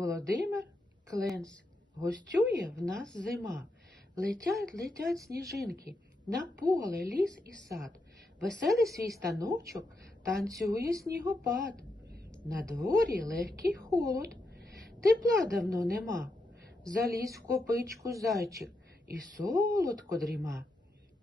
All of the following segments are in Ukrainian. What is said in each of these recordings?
Володимир Кленс. Гостює в нас зима. Летять, летять сніжинки, на поле, ліс і сад. Веселий свій станочок танцює снігопад. На дворі легкий холод, тепла давно нема. Заліз в копичку зайчик і солодко дріма.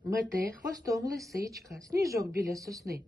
Мете хвостом лисичка, сніжок біля сосни.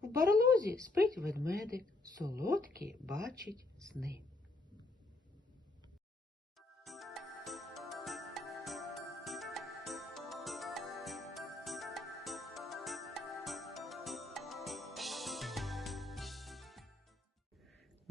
В барлозі спить ведмедик, солодкі бачить сни.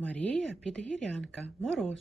Марія підгірянка, мороз.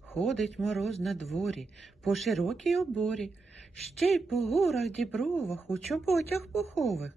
Ходить мороз на дворі, по широкій оборі, ще й по горах дібровах, у чоботях пухових.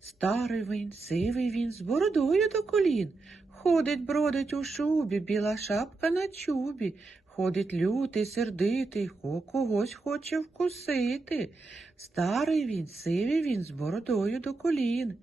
Старий він, сивий він, з бородою до колін. Ходить, бродить у шубі, біла шапка на чубі. Ходить лютий, сердитий, когось хоче вкусити. Старий він, сивий він, з бородою до колін.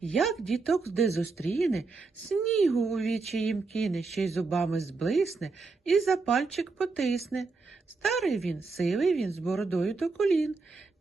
Як діток де зустріне, снігу у вічі їм кине, ще й зубами зблисне і за пальчик потисне. Старий він, сивий він, з бородою до колін.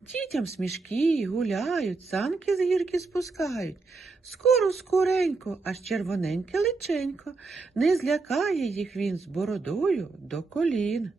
Дітям смішки гуляють, санки з гірки спускають. Скоро, скоренько, аж червоненьке личенько. Не злякає їх він з бородою до колін.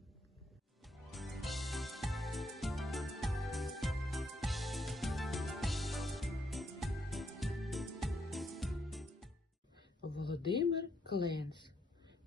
Володимир Кленс.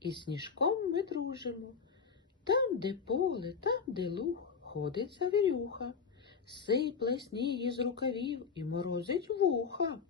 Із сніжком ми дружимо. Там, де поле, там, де луг, ходить завірюха, сипле сніг із рукавів і морозить вуха.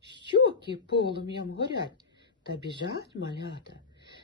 Щоки полум'ям горять та біжать малята,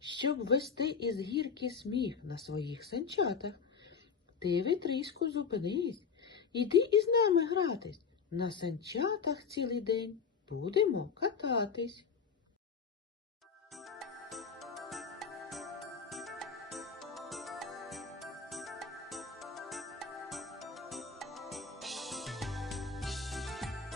щоб вести із гірки сміх на своїх санчатах. Ти, витріську, зупинись, іди із нами гратись. На санчатах цілий день будемо кататись.